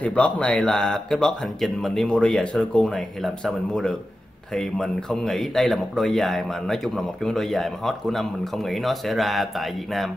thì blog này là cái blog hành trình mình đi mua đôi giày Sudoku này, thì làm sao mình mua được? Thì mình không nghĩ đây là một đôi giày mà nói chung là một trong những đôi giày mà hot của năm, mình không nghĩ nó sẽ ra tại Việt Nam.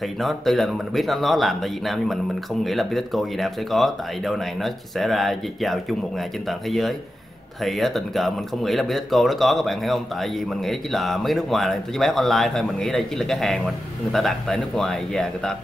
Thì nó, tuy là mình biết nó nó làm tại Việt Nam, nhưng mình mình không nghĩ là Bitexco Việt Nam sẽ có, tại đôi này nó sẽ ra chào chung một ngày trên toàn thế giới. Thì ờ, tình cờ mình không nghĩ là Bitexco nó có, các bạn thấy không? Tại vì mình nghĩ chỉ là mấy nước ngoài này chỉ bán online thôi, mình nghĩ đây chỉ là cái hàng mà người ta đặt tại nước ngoài và người ta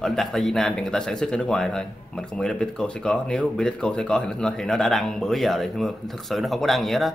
Ờ, đặt tại Việt Nam thì người ta sản xuất ở nước ngoài thôi. Mình không nghĩ là Bitco sẽ có. Nếu Bitco sẽ có thì nó thì nó đã đăng bữa giờ rồi thực sự nó không có đăng gì hết đó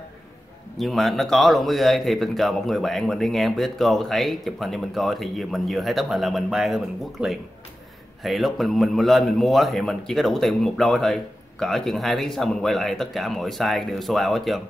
nhưng mà nó có luôn mới ghê. Thì tình cờ một người bạn mình đi ngang Bitco thấy chụp hình cho mình coi thì vừa mình vừa thấy tấm hình là mình ban mình quất liền. Thì lúc mình mình, lên mình mua thì mình chỉ có đủ tiền một đôi thôi. Cỡ chừng hai tiếng sau mình quay lại tất cả mọi size đều sold out hết trơn.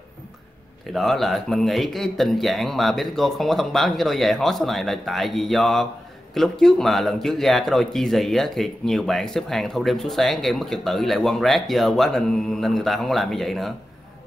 Thì đó là mình nghĩ cái tình trạng mà Bitco không có thông báo những cái đôi giày hot sau này là tại vì do cái lúc trước mà lần trước ra cái đôi chi gì á thì nhiều bạn xếp hàng thâu đêm suốt sáng gây mất trật tự lại quăng rác dơ quá nên nên người ta không có làm như vậy nữa.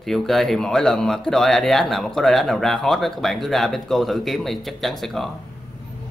Thì ok thì mỗi lần mà cái đôi Adidas nào mà có đôi Adidas nào ra hot đó các bạn cứ ra Petco thử kiếm thì chắc chắn sẽ có.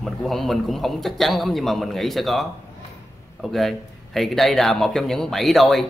Mình cũng không mình cũng không chắc chắn lắm nhưng mà mình nghĩ sẽ có. Ok thì đây là một trong những 7 đôi.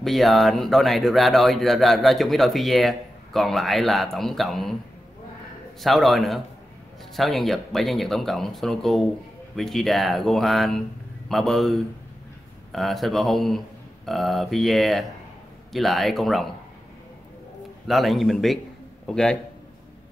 Bây giờ đôi này được ra đôi ra, ra, ra chung với đôi Fie còn lại là tổng cộng 6 đôi nữa. 6 nhân vật 7 nhân vật tổng cộng Sonoku Vichida Gohan Mabu à, uh, Silver Hung uh, với lại con rồng. Đó là những gì mình biết. Ok.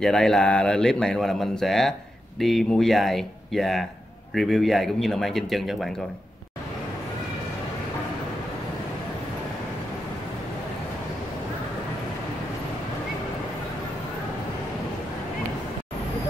Và đây là clip này là mình sẽ đi mua giày và review giày cũng như là mang trên chân cho các bạn coi.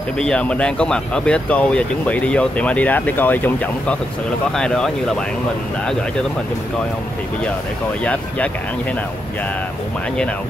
Thì bây giờ mình đang có mặt ở Bitexco và chuẩn bị đi vô tiệm Adidas để coi trong trọng có thực sự là có hai đó như là bạn mình đã gửi cho tấm hình cho mình coi không? Thì bây giờ để coi giá giá cả như thế nào và mẫu mã như thế nào.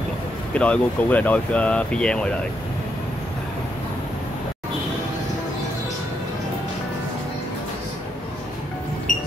Cái đôi Goku là đôi ờ, uh, phi ngoài đời.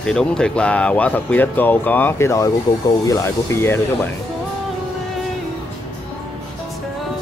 Thì đúng thiệt là quả thật Vitesco có cái đôi của Goku với lại của Fie thôi các bạn.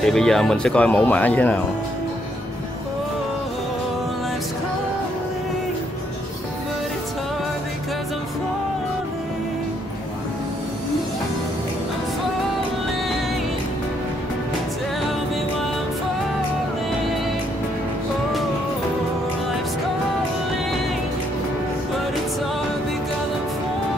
Thì bây giờ mình sẽ coi mẫu mã như thế nào.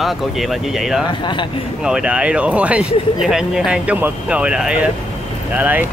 Đó câu chuyện là như vậy đó. Ngồi đợi đồ quay như hang như hang chó mực ngồi đợi à. dạ đây.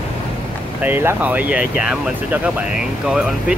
Thì lát hồi về trạm mình sẽ cho các bạn coi on fit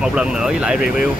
một lần nữa với lại review.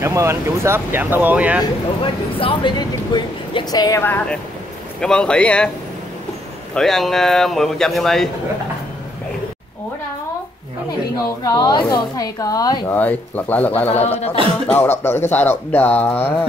Cảm ơn anh chủ shop trạm tao bô nha. Đừng có chịu shop đi chứ chừng quyền dắt xe mà. Cảm ơn thủy nha. Thủy ăn uh, 10 phần trăm trong đây. Ủa đâu? Cái này bị ngược rồi, ngược thiệt rồi. rồi lật lại lật lại lật lại. Từ. đâu đâu đâu cái sai đâu. Đó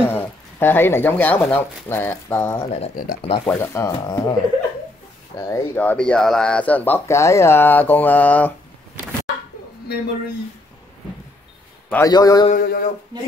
thấy thấy này giống cái áo mình không? Nè đó này này đó, đó quay ra. Đó. đấy rồi bây giờ là sẽ bóc cái ờ, con uh... memory. Rồi vô vô vô vô vô vô. Vô.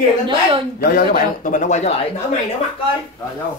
vô. Vô các bạn tụi mình nó quay trở lại. Nở mày nở mặt coi rồi vô.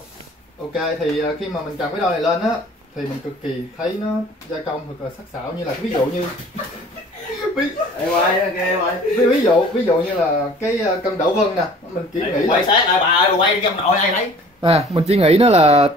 Ok thì uh, khi mà mình cầm cái đôi này lên á thì mình cực kỳ thấy nó gia công thật là sắc sảo như là ví dụ như ví, Ê, quay ok quay. Ví, ví dụ ví dụ như là cái uh, cân đảo vân nè. Mình chỉ nghĩ quay là, sát ai bà ơi quay trong nội ai đấy à mình chỉ nghĩ nó là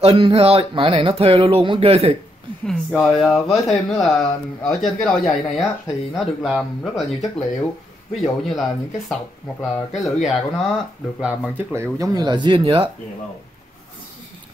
in thôi. Mà cái này nó thuê luôn luôn nó ghê thiệt. Rồi uh, với thêm nữa là ở trên cái đôi giày này á thì nó được làm rất là nhiều chất liệu. Ví dụ như là những cái sọc hoặc là cái lưỡi gà của nó được làm bằng chất liệu giống như là jean vậy đó. Không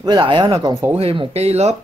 với lại á, nó còn phủ thêm một cái lớp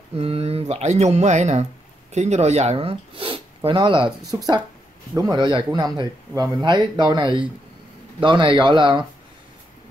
vải nhung ấy nè, khiến cho đôi giày nó phải nói là xuất sắc. Đúng là đôi giày của năm thiệt và mình thấy đôi này đôi này gọi là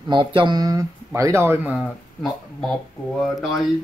một trong bảy đôi mà, một một của đôi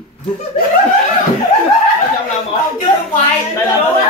trong là một chứ không đây là một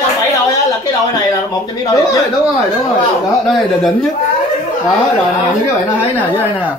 trong bảy đôi á là cái đôi này là một trong những đôi đúng rồi nhất đúng rồi đúng rồi. Đó, đây này là đỉnh nhất. Đó đôi này như các bạn đã thấy nè, dưới đây nè.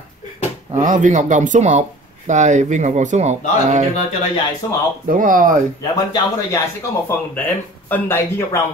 Đó, viên ngọc đồng số 1 đây viên ngọc đồng số 1 đó là trưng cho đôi giày số 1 đúng rồi. Và bên trong cái đôi giày sẽ có một phần đệm in đầy viên ngọc rồng.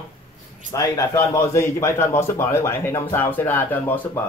Đây là Trend Ball Z chứ phải Trend Ball Super các bạn thì năm sau sẽ ra Trend Ball Super.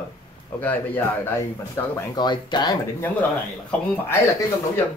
Ok bây giờ đây mình cho các bạn coi cái mà điểm nhấn của đôi này là không phải là cái con đủ dân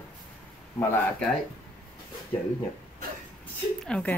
mà là cái chữ nhật. Ok.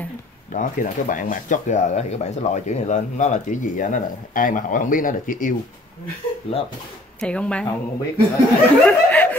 đó khi nào các bạn mặc chót g á thì các bạn sẽ lòi chữ này lên. Nó là chữ gì á? Nó là ai mà hỏi không biết nó là chữ yêu. Lớp. Thì không bán. không không biết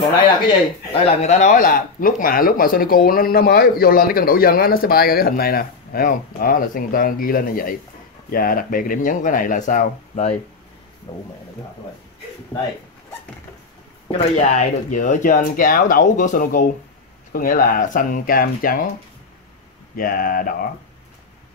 còn đây là cái gì? Đây là người ta nói là lúc mà lúc mà Sonicu nó nó mới vô lên cái cân đổ dân á nó sẽ bay ra cái hình này nè. Thấy không? Đó là người ta ghi lên như vậy. Và đặc biệt điểm nhấn của cái này là sao? Đây. Đủ mẹ được cái hộp các bạn đây. Cái đôi dài được dựa trên cái áo đấu của Sonoku có nghĩa là xanh cam trắng và đỏ.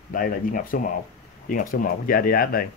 Đây là viên ngọc số 1 viên ngọc số 1 của Adidas đây.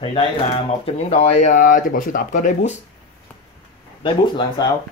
Thì đây là một trong những đôi ờ, uh, trong bộ sưu tập có đế boost đế boost là làm sao?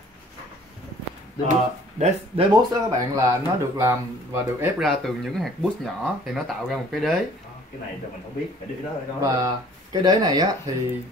Đế boost. Ờ, đế đế boost đó các bạn là nó được làm và được ép ra từ những hạt boost nhỏ thì nó tạo ra một cái đế. Cái này thì mình không biết phải biết đó thôi. Và cái đế này á thì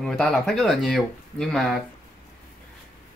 người ta làm fake rất là nhiều nhưng mà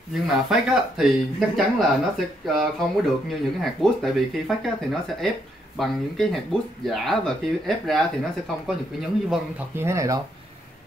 nhưng mà fake á thì chắc chắn là nó sẽ ờ, không có được như những cái hạt boost tại vì khi fake á thì nó sẽ ép bằng những cái hạt boost giả và khi ép ra thì nó sẽ không có những cái nhấn vân thật như thế này đâu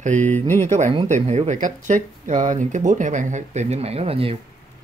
thì nếu như các bạn muốn tìm hiểu về cách check ờ, những cái boost này các bạn hãy tìm trên mạng rất là nhiều.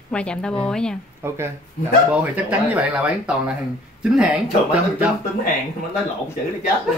Qua chạm tao bô ấy nha. ok. Dạ, bô thì chắc chắn với bạn là bán toàn là hàng chính hãng mà trăm tính, trăm tính, hàng mà nó lộn chữ nó chết luôn.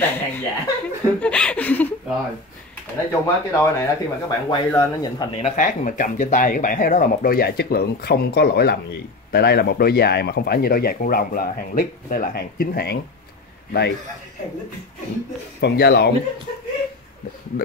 Toàn hàng giả. Rồi. Thì nói chung á cái đôi này á khi mà các bạn quay lên nó nhìn hình này nó khác nhưng mà cầm trên tay các bạn thấy đó là một đôi giày chất lượng không có lỗi lầm gì. Tại đây là một đôi giày mà không phải như đôi giày con rồng là hàng lít đây là hàng chính hãng. Đây. Phần da lộn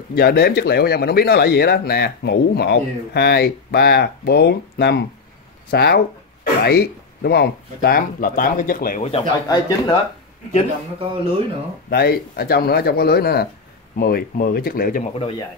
giờ đếm chất liệu nha mình không biết nó là gì đó nè mũ một hai ba bốn năm sáu bảy đúng không? Tám là tám cái chất liệu ở trong ấy. chín nữa. Chín. nó có lưới nữa. Đây ở trong nữa ở trong có lưới nữa nè. 10 10 cái chất liệu trong một cái đôi giày.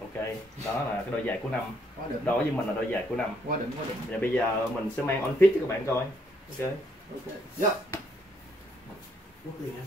Ok đó là cái đôi giày của năm. Đối với mình là đôi giày của năm. Quá đỉnh quá đỉnh. Và bây giờ mình sẽ mang on fit cho các bạn coi. Ok. Dạ. Quốc liền anh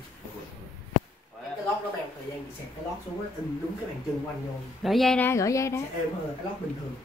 cái lót nó mang thời gian bị xẹt cái lót xuống á in đúng cái bàn chân của anh vô. Gỡ dây ra, gỡ dây ra. sẽ êm hơn là cái lót bình thường.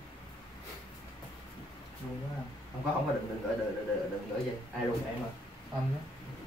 Không có không có đừng đừng gửi đừng đừng đừng, đừng gửi gì ai luôn em mà anh á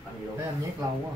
làm gì luôn? Thấy anh nhét lâu quá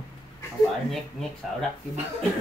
không phải nhét nhét sợ rắc cái bút.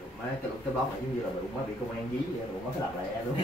Đụng má cái cái blog này giống như là đụng má bị công an dí vậy đụng má phải đập lại luôn.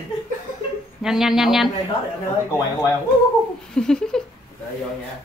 Nhanh nhanh nhanh nhanh. Hôm nay hết rồi để vô nha.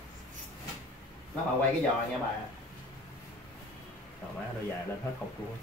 Nó mà quay cái giò nha bà. Rồi má đôi dài lên hết cột cua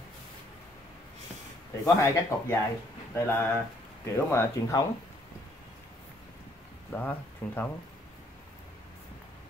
thì có hai cách cột dài đây là kiểu mà truyền thống. Đó truyền thống.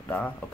Đó ok.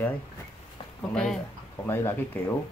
Còn Ok. đây là, còn đây là cái kiểu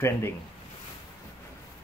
trending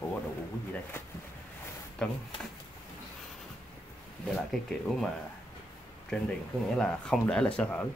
của độ cái gì đây? Cấn. Đây là cái kiểu mà trending có nghĩa là không để lại sơ hở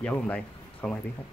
giấu trong đây không ai biết hết.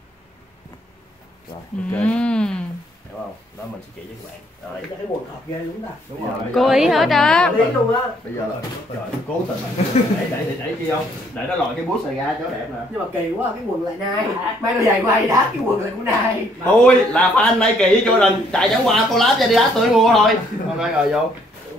Rồi ok. Ừm. hiểu không? Đó mình sẽ chỉ với các bạn. Rồi. Cho cái buồn hợp ghê đúng ta đúng rồi Cố ý hết đó lý luôn á. Bây giờ là trời cố tình. Để để để để chi không? Để nó lòi cái bút này ra cho đẹp nè. Nhưng mà kỳ quá cái quần lại nai mang đôi giày của Adidas cái quần lại của nai Tôi là fan Nike với Jordan Chạy chẳng qua collab cho Adidas tôi mua thôi. Ok rồi vô.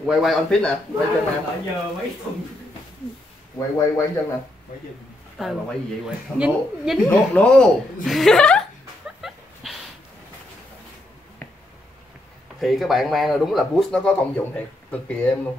Quay quay on fit nè. Quay chân nè. Quay quay quay chân nè Ừ. Bà quay gì vậy? Quay dính dính No no Thì các bạn mang là đúng là boost nó có công dụng thiệt Cực kỳ êm luôn.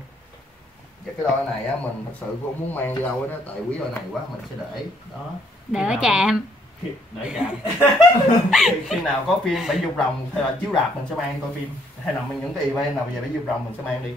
Và cái đôi này á mình thật sự cũng muốn mang đi đâu đó Tại quý đôi này quá mình sẽ để Đó. Để ở chạm để chạm khi, nào có phim bảy dục rồng hay là chiếu rạp mình sẽ mang coi phim. Hay là mình những cái event nào về bảy dục rồng mình sẽ mang đi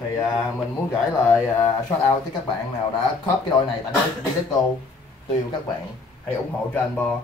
thì à, mình muốn gửi lời à, shout out tới các bạn nào đã cóp cái đôi này tại đi disco. Tôi yêu các bạn hãy ủng hộ cho anh bo.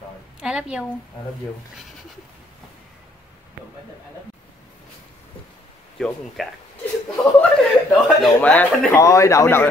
Rồi. I love you. I love you. Trốn con cạc. Đồ má thôi đầu đầu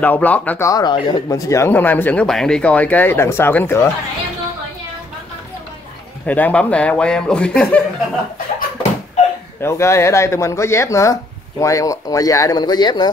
đầu blog đã có rồi giờ mình sẽ dẫn hôm nay mình sẽ dẫn các bạn đi coi cái đằng sau cánh cửa. Hồi nãy em ngưng rồi nha bấm bấm cho quay lại đi. thì đang bấm nè quay em luôn thì ok ở đây tụi mình có dép nữa. Ngoài ngoài dài thì mình có dép nữa.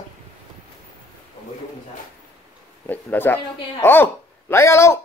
Là sao? Ô lấy ra luôn.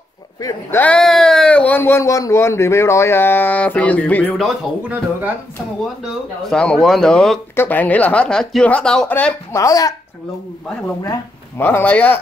Quên quên quên quên. Review đôi uh, Sao phi, review đối thủ của nó được anh? Sao mà quên được? Sao mà quên được? Các bạn nghĩ là hết hả? Chưa hết đâu. Anh em mở ra. Thằng lùng bỏ thằng lùng ra. Mở thằng đây á.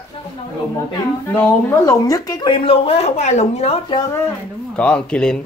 Lùng màu tím nó lùn nó lùn nhất cái phim luôn á. Không có ai lùn như nó hết trơn á. À, có thằng Kilin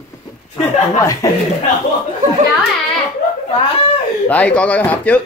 đúng rồi. Chó à đây coi coi cái hộp trước.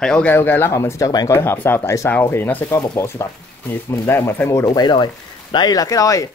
Thì ok ok lát hồi mình sẽ cho các bạn coi cái hộp sau tại sao thì nó sẽ có một bộ sưu tập. Như mình đang mình phải mua đủ bảy đôi đây là cái đôi.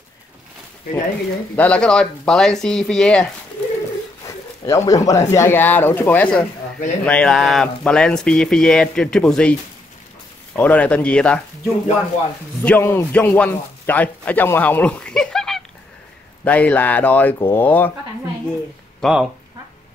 Cái giấy cái giấy. Đây là cái đôi Balenciaga. Giống giống Balenciaga độ Triple S giấy. Này là Balenciaga Triple Z ủa đôi này tên gì vậy ta? John John John One trời ở trong màu hồng luôn đây là đôi của có có không?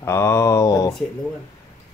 Ồ. Oh.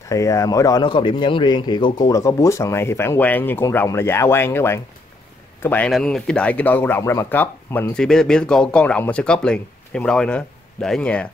thì à, mỗi đôi nó có điểm nhấn riêng thì Goku là có boost thằng này thì phản quang nhưng con rồng là giả quang các bạn. Các bạn nên cái đợi cái đôi con rồng ra mà cấp. Mình sẽ biết biết con con rồng mình sẽ cấp liền thêm một đôi nữa để nhà.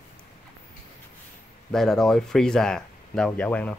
Đây là đôi Frieza đâu giả quang đâu?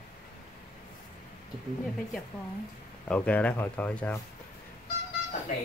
Ok lát hồi coi sao.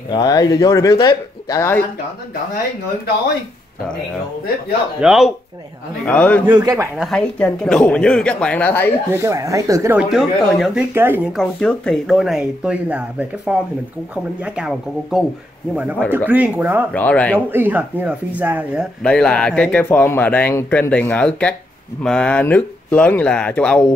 Rồi vô review tiếp. Trời ơi. Anh cận anh cận ấy người đói trời tiếp vô. Vô. cái này hả? Anh Ừ. như các bạn đã thấy trên cái đôi đùa như các bạn đã thấy. Như các bạn thấy từ cái đôi trước từ những thiết kế và những con trước thì đôi này tuy là về cái form thì mình cũng không đánh giá cao bằng con Goku nhưng mà nó có Rõ- chất rõ- riêng của nó rõ ràng. giống y hệt như là pizza vậy á. Đây là cái cái form mà đang trending ở các mà nước lớn như là châu Âu,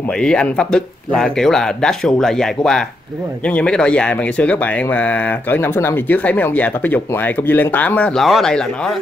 Mỹ, Anh, Pháp, Đức là Ừ. kiểu là Dashu là dài của ba. Đúng rồi. Giống như mấy cái đôi dài mà ngày xưa các bạn mà cỡ năm số năm gì trước thấy mấy ông già tập thể dục ngoài công viên Lan Tám á đó đây là nó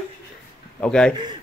ok.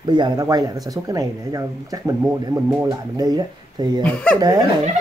Bây giờ người ta quay lại nó sản xuất cái này để cho chắc mình mua để mình mua lại mình đi đó thì ờ, cái đế này.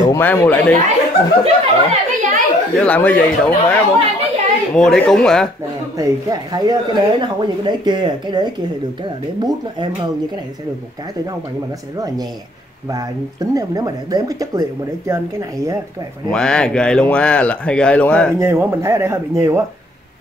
Đủ má mua lại đi. Ủa? cái gì chứ làm cái gì? Đủ má mua. mua để cúng hả? Nè thì các bạn thấy á, cái đế nó không có như cái đế kia. Cái đế kia thì được cái là đế bút nó êm hơn như cái này sẽ được một cái. Tuy nó không bằng nhưng mà nó sẽ rất là nhẹ. Và tính em nếu mà để đếm cái chất liệu mà để trên cái này á các bạn phải này. ghê luôn á là hay ghê luôn á. Nhiều á mình thấy ở đây hơi bị nhiều á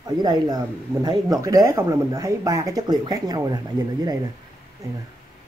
ở dưới đây là mình thấy lọt cái đế không là mình đã thấy ba cái chất liệu khác nhau rồi nè. Bạn nhìn ở dưới đây nè. Đây nè.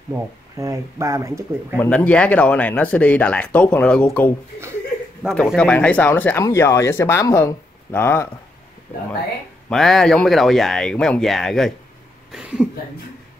Một hai ba mảng chất liệu khác mình đánh giá cái đôi này nó sẽ đi Đà Lạt tốt hơn là đôi Goku. Đó, các, các bạn thấy sao? Nó sẽ ấm giò và sẽ bám hơn. Đó. Mà- má giống mấy cái đôi dài của mấy ông già ghê. Lên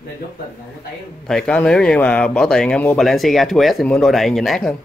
lên rút tình là có té luôn. Thiệt á nếu như mà bỏ tiền em mua Balenciaga 2S thì mua đôi này nhìn ác hơn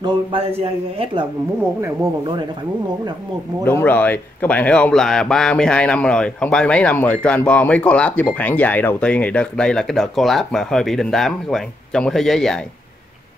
đôi Balenciaga S là muốn mua cái nào mua còn đôi này đâu phải muốn mua cái nào cũng mua mua đúng đâu. rồi. Các bạn hiểu không? Là 32 năm rồi. Không ba mươi mấy năm rồi. Tran Bo mới collab với một hãng dài đầu tiên thì đợt- đây là cái đợt collab mà hơi bị đình đám các bạn trong cái thế giới dài.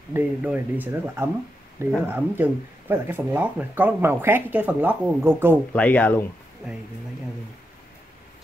Đi đôi này đi sẽ rất là ấm. Đi rất là ấm chân. Với lại cái phần lót này có màu khác với cái phần lót của Goku. Lấy ra luôn. Đây lấy ra luôn.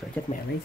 Sợ chết mẹ lấy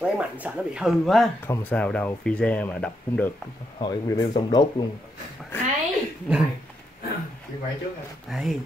lấy mạnh sợ nó bị hư quá. Không sao đâu pizza mà đập cũng được. Hồi review xong đốt luôn đi quay trước nè đây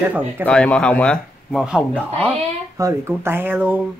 cái phần cái phần màu hồng hả? màu hồng đỏ. hơi bị cute luôn.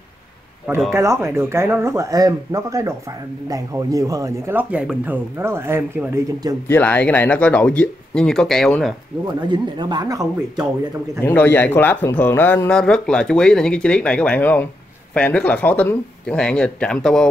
Và được cái lót này được cái nó rất là êm. Nó có cái độ phản đàn hồi nhiều hơn là những cái lót giày bình thường. Nó rất là êm khi mà đi trên chân. Với lại cái này nó có độ như như có keo nữa nè. Đúng rồi nó dính để nó bám nó không bị trồi ra trong cái những đôi giày collab thường thường nó nó rất là chú ý là những cái chi tiết này các bạn hiểu không? Fan rất là khó tính. Chẳng hạn như trạm turbo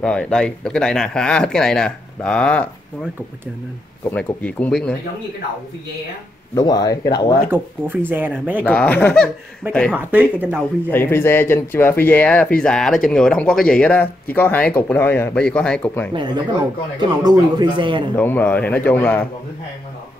rồi đây được cái này nè. Hả hết cái này nè. Đó. Nó cái cục ở trên nên cục này cục gì cũng biết nữa. Nó giống như cái đầu phi dê á. Đúng rồi cái đầu á. Cái cục của Fize nè mấy cái Đó. cục mấy cái Thì- họa tiết ở trên đầu Fize thì phi xe trên phi xe phi già đó trên người nó không có cái gì hết á. Chỉ có hai cái cục thôi à bởi vì có hai cái cục này. Này là giống cái màu Con này cái màu đuôi của. Fize nè. Đúng rồi thì nói chung là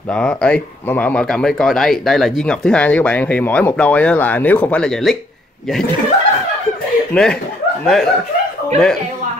đó. Ấy mở mở mở cầm đi coi đây đây là viên ngọc thứ hai nha các bạn. Thì mỗi một đôi á là nếu không phải là giày lít giày nếu nếu nếu,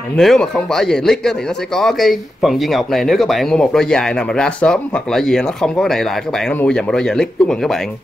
nếu mà không phải về lít á, thì nó sẽ có cái phần viên ngọc này. Nếu các bạn mua một đôi giày nào mà ra sớm hoặc là gì nó không có cái này là các bạn nó mua dành một đôi giày lít chúc mừng các bạn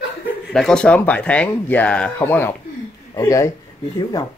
đã có sớm vài tháng và không có ngọc. Ok? Bị thiếu ngọc.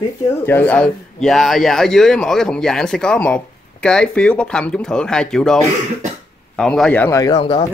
Biết chứ trừ ừ và và ở dưới mỗi cái thùng giày nó sẽ có một cái phiếu bốc thăm trúng thưởng 2 triệu đô. Không có giỡn rồi cái đó không có.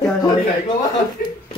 Chơi thôi.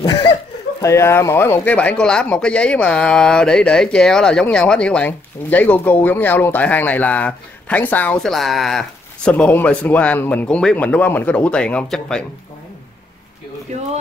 Thì à, mỗi một cái bản collab một cái giấy mà để để treo là giống nhau hết nha các bạn. Giấy Goku giống nhau luôn. Tại hang này là tháng sau sẽ là sinh bồ hung rồi sinh của anh mình cũng biết mình lúc đó mình có đủ tiền không? Chắc phải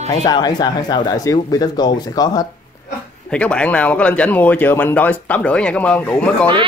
tháng sau tháng sau tháng sau đợi xíu Bitexco sẽ có hết. Thì các bạn nào mà có lên chảnh mua chừa mình đôi tám rưỡi nha cảm ơn. Đủ mới coi clip.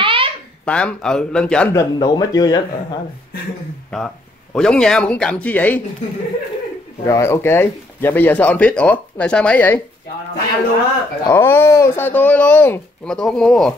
Tám? Ừ lên chảnh rình đủ mới chưa vậy? Ờ, đó. Ủa giống nhau mà cũng cầm chi vậy? Rồi ok. Và bây giờ sao on fit ủa này sai mấy vậy? Sao luôn á. Ồ sai tôi luôn. Nhưng mà tôi không mua.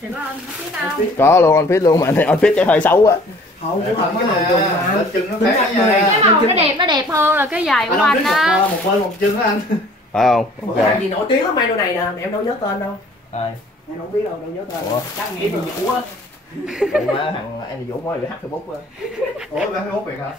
Thì có anh biết không? Có luôn on fit luôn mà. Này on fit chắc hơi xấu á. Không cũng không có cái màu này trùng mà. lên chân nó khác anh nha. này. cái màu nó đẹp nó đẹp hơn là cái giày của Anh anh á. một, một bên một chân á anh. phải không? Cái gì nổi tiếng lắm mai đôi này nè. Em đâu nhớ tên đâu. Ai? em không biết đâu đâu nhớ tên. Ủa? Chắc nghĩ thì vũ á Ủa má thằng anh Vũ mới bị hack facebook á. Ủa bé Facebook Việt hả?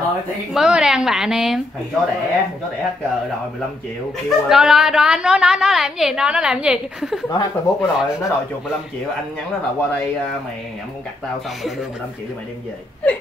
thôi thiệt. Mới qua đang bạn em. Thằng chó đẻ thằng chó đẻ hacker đòi 15 triệu kêu ờ, rồi rồi rồi anh nói nó nó làm gì nó nó làm gì? Nó hack facebook nó đòi nó đòi chuột 15 triệu anh nhắn nó là qua đây à, mày ngậm con cặt tao xong rồi tao đưa 15 triệu cho mày đem về.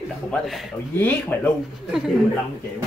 Đặt một má tao cặt tao giết mày luôn Chứ 15 triệu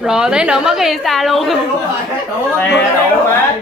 rồi tí nữa mất cái insta luôn.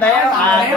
Đè đủ à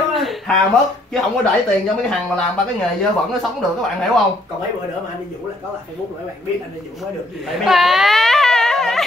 thà mất chứ không có để tiền cho mấy cái thằng mà làm ba cái nghề dơ bẩn nó sống được các bạn hiểu không? Còn mấy bữa nữa mà anh đi Vũ lại có lại Facebook rồi mấy bạn biết anh đi Vũ mới được gì. À.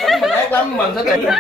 tính mình ác lắm mình sẽ tiền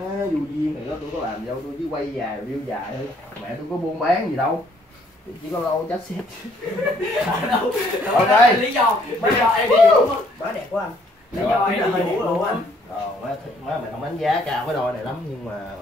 à, dù duyên thì đó tôi có làm đâu tôi chỉ quay dài view dài thôi. Mẹ tôi có buôn bán gì đâu. Chỉ có lâu chết xét ok. Lý do. Lý do em đi vũ á. Má đẹp quá anh lý do em đi hơi đẹp luôn á. anh Ờ, má, má mày không đánh giá cao cái đôi này lắm nhưng mà là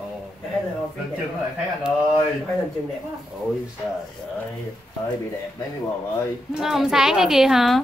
Lên đẹp chân nó lại khác anh ơi. phải lên chân đẹp quá ôi trời ơi ơi bị đẹp đấy mấy bồ ơi. Nó không sáng cái kia hả?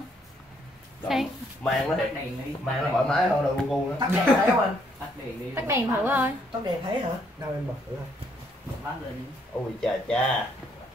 Sáng. mang nó. Thiệt đèn đi. Mang nó thoải mái hơn đâu cu nữa. Tắt đèn thấy không anh? Tắt đèn đi. Tắt đèn thử thôi tắt đèn thấy hả? Đâu em bật thử không bắn lên ôi chà cha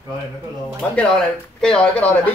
Coi này nó có lô. bánh cái đôi này cái đôi cái đôi này biết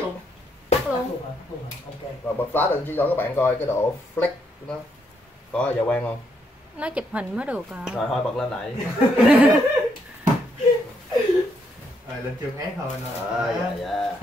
tắt luôn rồi bật flash lên chỉ cho các bạn coi cái độ flex của nó. Có giờ quan không? Nó chụp hình mới được à. Rồi thôi bật lên lại Rồi lên chân ác hơn anh à, dạ dạ.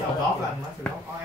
Sau gót anh má, sau gót có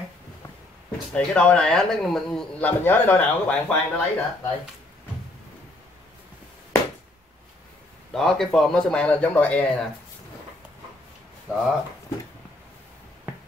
thì cái đôi này á nó mình là mình nhớ cái đôi nào các bạn? Khoan nó lấy đã. Đây. Đó cái form nó sẽ mang lên giống đôi e này nè. Đó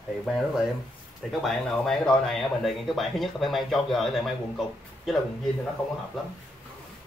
thì mang rất là êm. Thì các bạn nào mang cái đôi này á mình đề nghị các bạn thứ nhất là phải mang jogger này mang quần cục. Chứ là quần jean thì nó không có hợp lắm.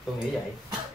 Tôi nghĩ vậy.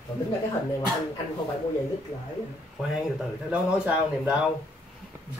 Còn tính ra cái hình này mà anh anh không phải mua giày đít lại khoan từ từ thế đó nói sao niềm đau.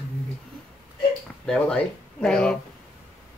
Đẹp không tỷ Đẹp. không?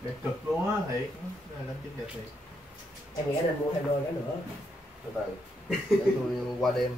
Đẹp cực luôn á thiệt. Đây là Lên chân đẹp thiệt. em nghĩ anh nên mua thêm đôi đó nữa. Từ từ. Để tôi qua đêm.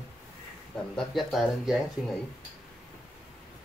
Nằm tắt dắt tay lên dán suy nghĩ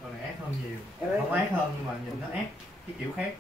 Con này ác hơn nhiều. em Không ác hơn nhưng mà nhìn nó ác cái kiểu khác.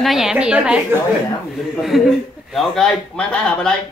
nó nhảm gì vậy phải rồi ok mang thái hợp ở đây.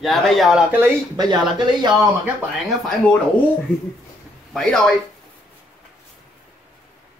Và bây giờ là cái lý bây giờ là cái lý do mà các bạn phải mua đủ 7 đôi.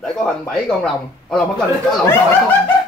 Để có hình 7 con rồng. Ở lộn có hình có lộn lộn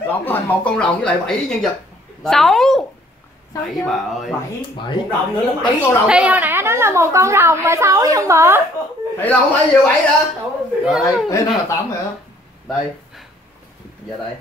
lộn có hình một con rồng với lại 7 nhân vật. Đây, xấu bảy bà ơi. Bảy. Bảy. đồng nữa tính bảy. Con rồng thì hồi nãy đó là một con rồng mà xấu nhưng mà thì là không phải nhiều bảy nữa. Rồi đây Ê nó là 8 rồi á. đây. Giờ đây.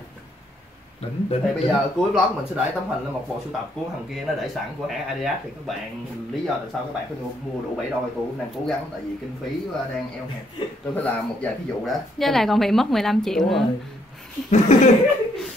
Đỉnh đỉnh thì bây giờ cuối vlog mình sẽ để tấm hình lên một bộ sưu tập của thằng kia nó để sẵn của hãng Adidas. Thì các bạn lý do tại sao các bạn có mua, mua đủ 7 đôi tôi cũng đang cố gắng tại vì kinh phí đang eo hẹp. Tôi phải làm một vài ví dụ đó. Với lại còn bị mất 15 triệu Đúng nữa. rồi.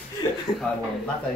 thôi buồn tắt đi.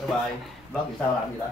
Bye bye. Vlog thì sao làm gì đó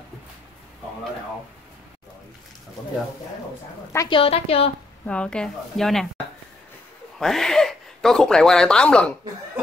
còn lỗi nào không? Rồi chưa? Tắt chưa, tắt chưa? Rồi ok, vô nè. Có khúc này quay lại 8 lần.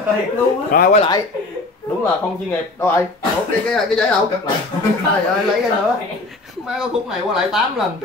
Thiệt luôn á. rồi quay lại. Đúng là không chuyên nghiệp. Đâu rồi Ủa, cái cái cái giấy đâu? Cất lại. Trời ơi lấy cái nữa. Má có khúc này quay lại 8 lần.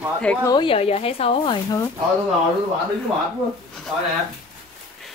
Mệt Thiệt quá. hứa giờ giờ thấy xấu rồi hứa. Thôi tôi ngồi tôi mệt đứng mệt quá. Rồi nè.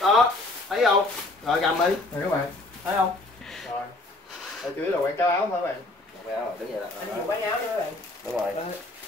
Đó thấy không? Rồi cầm đi. Rồi các bạn thấy không? Rồi. Ở dưới là quảng cáo áo thôi các bạn đứng vậy Anh dùng bán áo các bạn. đúng rồi.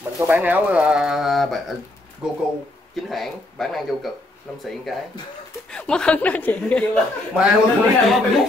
Mình có bán áo uh, Goku chính hãng bản năng vô cực năm xịn cái. Mất hứng nói chuyện kìa. Mà Đừng liên hệ qua Facebook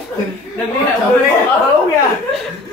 Đừng liên hệ qua Facebook nha.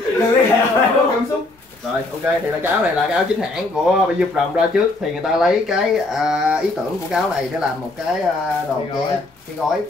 Đừng liên hệ qua Facebook cảm xúc. Rồi ok thì là cái áo này là cái áo chính hãng của bị dục rồng ra trước. Thì người ta lấy cái à, ý tưởng của cái áo này để làm một cái à, đồ Cái gói. cái gói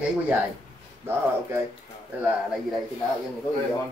giấy của dài. Đó rồi ok đây là đây gì đây trên áo dân có ghi đây vô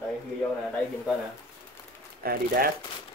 đây ghi vô nè đây nhìn coi nè. Adidas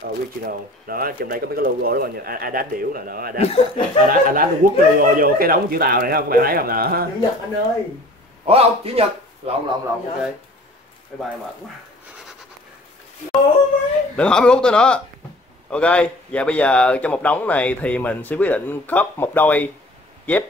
original. Đó trong đây có mấy cái logo đúng không nhờ Adidas điểu nè đó Adidas. Adidas, Adidas quốc logo vô cái đống chữ tàu này không các bạn thấy không nè? Chủ nhật anh ơi. ủa không chữ nhật. Lộn lộn lộn ok. Bye bye mệt quá. Đừng hỏi facebook tôi nữa ok và bây giờ trong một đống này thì mình sẽ quyết định cóp một đôi dép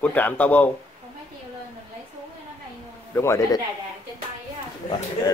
của trạm Tobo Không phải treo lên, mình lấy xuống nó hay hơn Đúng rồi, để- để- đây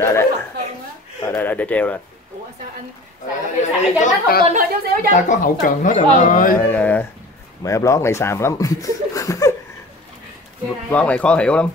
đây đây. Á. Đây đây, đây để treo lên. Ủa sao anh Ờ, xài cho có- nó thông minh hơn chút xíu chứ. ta có hậu cần hết rồi Ừ. ơi. Mẹ blog này xàm lắm. Blog này khó hiểu lắm.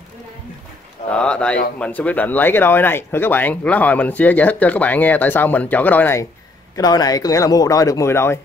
Đó đây mình sẽ quyết định lấy cái đôi này. Thưa các bạn lá hồi mình sẽ giải thích cho các bạn nghe tại sao mình chọn cái đôi này. Cái đôi này có nghĩa là mua một đôi được 10 đôi.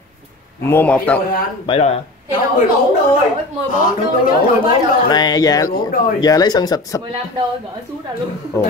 Mua một tập thôi bảy đôi hả Thì đủ 14 đủ đôi. đủ 14 Ờ, đôi đúng, đúng, đâu 14 phải đôi. nè giờ 14 đôi. giờ lấy sân xịt xịt 15 đôi gỡ xuống ra luôn. Ủa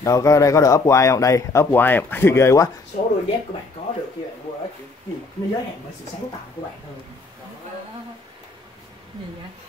đâu có đây có được up wide không? Đây up wide không? Ghê quá. Số đôi dép của bạn có được khi bạn mua đó chỉ gì nó giới hạn bởi sự sáng tạo của bạn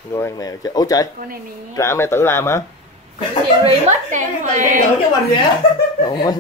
người ăn mèo chứ ủa trời Con này nè. trạm này tự làm hả? Chị remix nè Hoàng cho mình vậy. Ủa,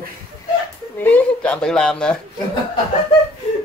trạm tự làm nè.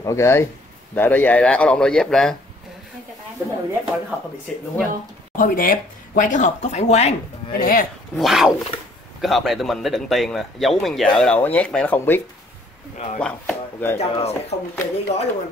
Ok để đôi giày ra áo lộn đôi dép ra. Tính là đôi dép coi cái hộp nó bị xịt luôn á. Vô. Hơi bị đẹp. Quay cái hộp có phản quang. Đây nè. wow. Cái hộp này tụi mình để đựng tiền nè. Giấu men vợ đâu nhét đây nó không biết. Rồi. Wow. Ở trong nó ok sẽ không chơi giấy gói luôn anh.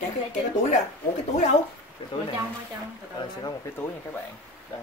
Cái cái cái cái túi ra. Ủa cái túi đâu? cái túi này. trong, trong. Từ từ đây sẽ có một cái túi nha các bạn. Đây.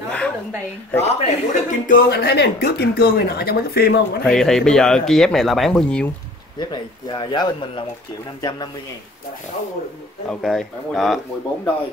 Đó, túi đựng tiền. Đó cái này túi được kim cương. Anh thấy mấy anh cướp kim cương này nọ trong mấy cái phim không? Thì thì bây giờ cái dép này là bán bao nhiêu dép này giá, giá bên mình là 1 triệu 550 ngàn. Là bạn có mua được một- ok bạn mua đó. được 14 đôi.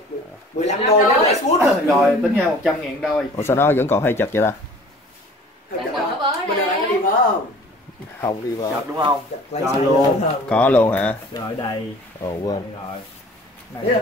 15 đôi nếu lại suốt rồi. rồi tính ra 100 ngàn đôi. Ủa sao nó vẫn còn hơi chật vậy ta? Bây giờ bạn có đi vớ không? không đi vào Chật đúng không? Cho size luôn. có luôn hả? Rồi đây ồ quên. Rồi.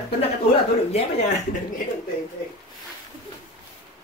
Tính ra cái túi là túi đựng dép đó nha, đừng nghĩ đựng tiền tiền.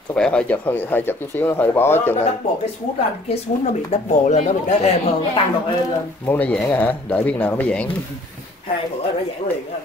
Có vẻ hơi chật hơi hơi chật chút xíu nó hơi bó nó anh double cái swoop anh, cái swoop nó bị double lên, nó bị đá êm hơn, nó tăng độ êm lên. muốn nó giãn à hả đợi biết nào nó mới giãn Hai bữa nó giãn liền á.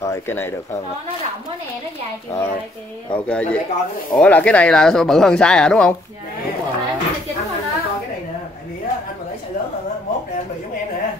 rồi cái này được hơn rồi. Nó nó rộng quá nè, nó dài chiều dài kìa ok vậy này. ủa là cái này là bự hơn size à đúng không Dạ, Đúng rồi. bán 29 Anh, thôi anh đó coi cái này nè, tại vì á, anh mà lấy size lớn hơn á, mốt này anh bị giống em nè.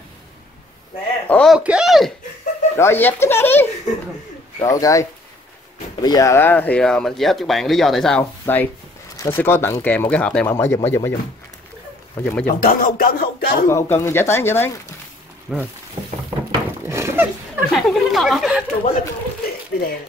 Nè. ok rồi dẹp cái nó đi rồi ok bây giờ á, thì à, mình giải thích cho các bạn lý do tại sao. Đây nó sẽ có tặng kèm một cái hộp này. Mà mở giùm mở giùm mở giùm. Mở giùm mở giùm. Không cân, không cân, không cân. không, không cần giải tán giải tán. Đi nè.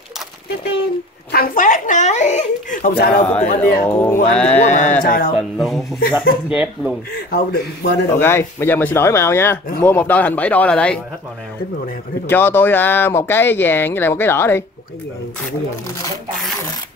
Thằng Phát này. Không sao đâu, của anh đi, của anh của mà không sao đâu. tình luôn rách dép luôn. Không đừng bên được. ok bây giờ mình sẽ đổi màu nha. Mua một đôi thành bảy đôi là đây. Rồi hết màu nào? Thích màu nào, thích màu cho tôi à, một cái vàng với lại một cái đỏ đi. Một cái vàng, một cái vàng.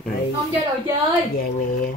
Đây, Không chơi đồ chơi. Vàng nè.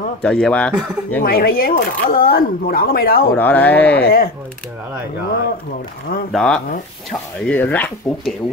Đó. chờ về ba? Dán mày phải dán màu đỏ lên. Màu đỏ có mày đâu. Màu đỏ đây. Màu đỏ đây. rồi Đó, màu đỏ. Đó. Trời rác của kiệu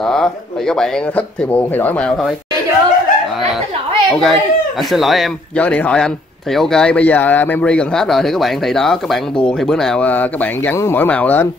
đó thì các bạn thích thì buồn thì đổi màu thôi? À, Anh xin lỗi em ok anh xin lỗi em do cái điện thoại anh. Thì ok bây giờ memory gần hết rồi thì các bạn thì đó các bạn buồn thì bữa nào à, các bạn gắn mỗi màu lên.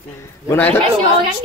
Bữa nay thích gắn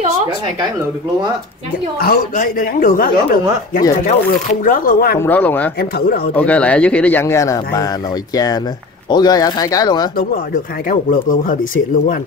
vô hai cái lượt được luôn á. Gắn vô. Ừ đây gắn được á gắn được. á. Gắn Gì? hai cái một lượt không rớt luôn á anh. Không rớt luôn hả? Em thử rồi. Ok lại trước khi nó văng ra nè. Bà nội cha nữa. Ủa ghê vậy? Hai cái luôn hả? Đúng rồi được hai cái một lượt luôn hơi bị xịn luôn á anh.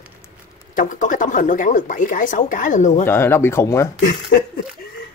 Trong có cái tấm hình nó gắn được 7 cái 6 cái lên luôn á. Trời ơi nó bị khùng á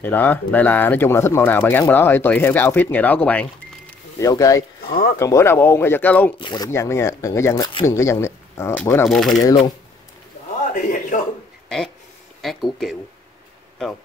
thì đó đây là nói chung là thích màu nào bạn gắn vào đó thôi tùy theo cái outfit ngày đó của bạn. Thì ok. Đó. Còn bữa nào buồn thì giật cái luôn. Ủa, đừng văng nữa nha đừng có văng nữa đừng có văng nữa. Đó, bữa nào buồn thì vậy luôn. Đó đi vậy luôn. Ác ác của kiệu. Không?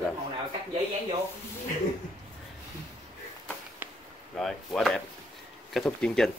Rồi. Màu nào cắt giấy dán vô. rồi quá đẹp. Kết thúc chương trình.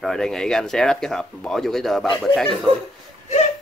Rồi đề nghị các anh xé rách cái hộp bỏ vô cái tờ bao bịch khác cho tôi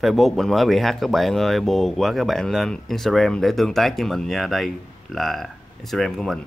Facebook mình mới bị hack các bạn ơi buồn quá các bạn lên Instagram để tương tác với mình nha. Đây là Instagram của mình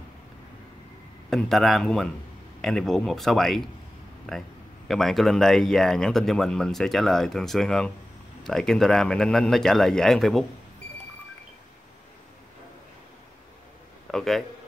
Instagram của mình Andy Vũ 167 đây các bạn cứ lên đây và nhắn tin cho mình mình sẽ trả lời thường xuyên hơn. Tại cái Instagram mình nên nó, nó trả lời dễ hơn Facebook. Ok.